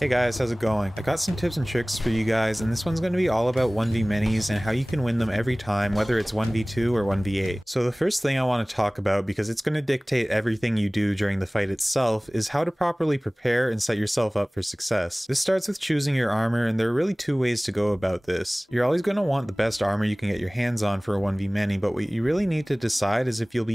Hey guys, how's it going? I got some tips and tricks for you guys, and this one's going to be all about 1v manys and how you can win them every time, whether it's 1v2 or 1v8. So the first thing I want to talk about, because it's going to dictate everything you do during the fight itself, is how to properly prepare and set yourself up for success. This starts with choosing your armor, and there are really two ways to go about this. You're always going to want the best armor you can get your hands on for a 1v many, but what you really need to decide is if you'll be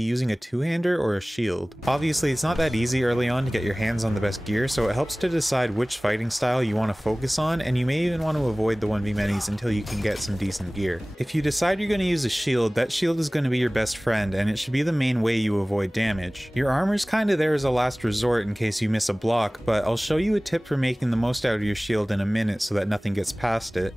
using a two-hander or a shield. Obviously, it's not that easy early on to get your hands on the best gear, so it helps to decide which fight fighting style you want to focus on, and you may even want to avoid the 1v-manys until you can get some decent gear. If you decide you're going to use a shield, that shield is going to be your best friend, and it should be the main way you avoid damage. Your armor's kinda there as a last resort in case you miss a block, but I'll show you a tip for making the most out of your shield in a minute so that nothing gets past it.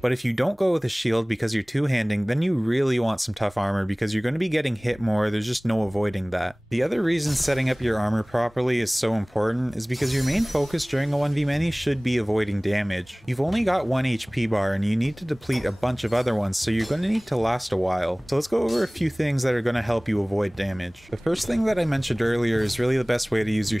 But if you don't go with a shield because you're two-handing, then you really want some tough armor because you're going to be getting hit more, there's just no avoiding that. The other reason setting up your armor properly is so important is because your main focus during a 1v-many should should be avoiding damage. You've only got one HP bar and you need to deplete a bunch of other ones, so you're going to need to last a while. So let's go over a few things that are going to help you avoid damage. The first thing that I mentioned earlier is really the best way to use your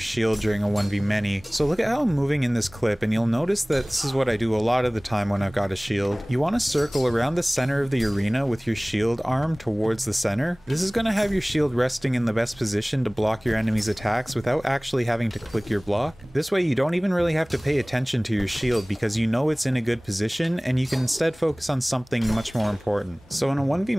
shield during a 1v many. So look at how I'm moving in this clip and you'll notice that this is what I do a lot of the time when I've got a shield. You want to circle around the center of the arena with your shield arm towards the center. This is going to have your shield resting in the best position to block your enemy's attacks without actually having to click your block. This way you don't even really have to pay attention attention to your shield because you know it's in a good position and you can instead focus on something much more important. So in a 1v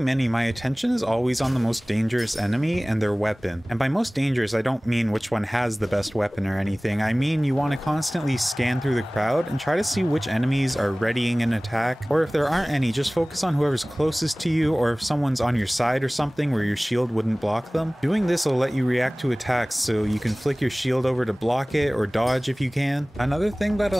many, my attention is always on the most dangerous enemy and their weapon. And by most dangerous, I don't mean which one has the best weapon or anything. I mean you want to constantly scan through the crowd and try to see which enemies are readying an attack. Or if there aren't any, just focus on whoever's closest to you or if someone's on your side or something where your shield wouldn't block them. Doing this will let you react to attacks so you can flick your shield over to block it or dodge if you can. Another thing that'll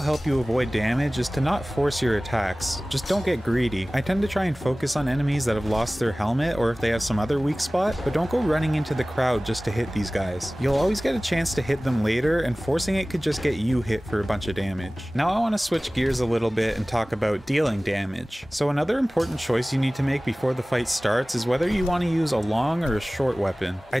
will help you avoid damage is to not force your attacks. Just don't get greedy. I tend to try and focus on enemies that have lost their helmet or if they have some other weak spot, but don't go running into the crowd just to hit these guys. You'll always get a chance to hit them later and forcing it could just get you hit for a bunch of damage. Now I want to switch gears a little bit and talk about dealing damage. So another important choice you need to make before the fight starts is whether you want to use a long or a short weapon. I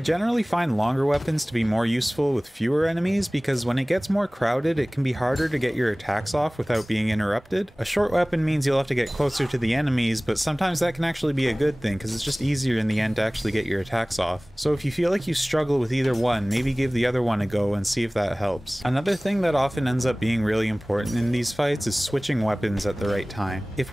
generally find longer weapons to be more useful with fewer enemies because when it gets more crowded it can be harder to get your attacks off without being interrupted. A short weapon means you'll have to get closer to the enemies, but sometimes that can actually be a good thing because it's just easier in the end to actually get your attacks off. So if you feel like you struggle with either one, maybe give the other one a go and see if that helps. Another thing that often ends up being really important in these fights is switching weapons at the right time. If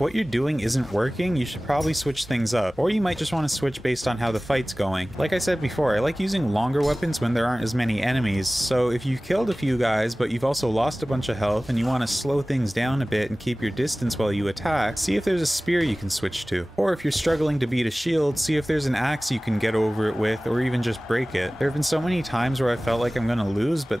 what you're doing isn't working, you should probably switch things up, or you might just want to switch based on how the fight's going. Like I said before, I like using longer weapons when there aren't as many enemies, so if you've killed a few guys but you've also lost a bunch of health and you want to slow things down a bit and keep your distance while you attack, see if there's a spear you can switch to. Or if you're struggling to beat a shield, see if there's an axe you can get over it with or even just break it. There have been so many times where I felt like I'm gonna lose, but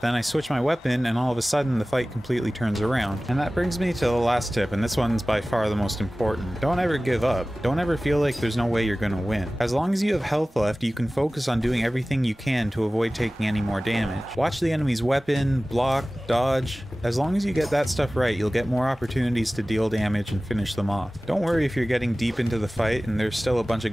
then I switch my weapon and all of a sudden the fight completely turns around. And that brings me to the last tip, and this one's by far the most important. Don't ever give up. Don't ever feel like there's no way you're gonna win. As long as you have health left, you can focus on doing everything you can to avoid taking any more damage. Watch the enemy's weapon, block, dodge. As long as you get that stuff right, you'll get more opportunities to deal damage and finish them off. Don't worry if you're getting deep into the fight and there's still a bunch of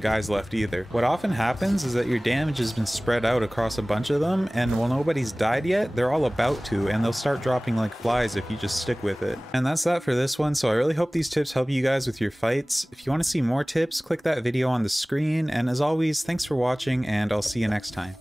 guys left either. What often happens is that your damage has been spread out across a bunch of them, and while nobody's died yet, they're all about to, and they'll start dropping like flies if you just stick with it. And that's that for this one, so I really hope these tips help you guys with your fights. If you want to see more tips, click that video on the screen, and as always, thanks for watching, and I'll see you next time.